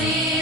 Glory.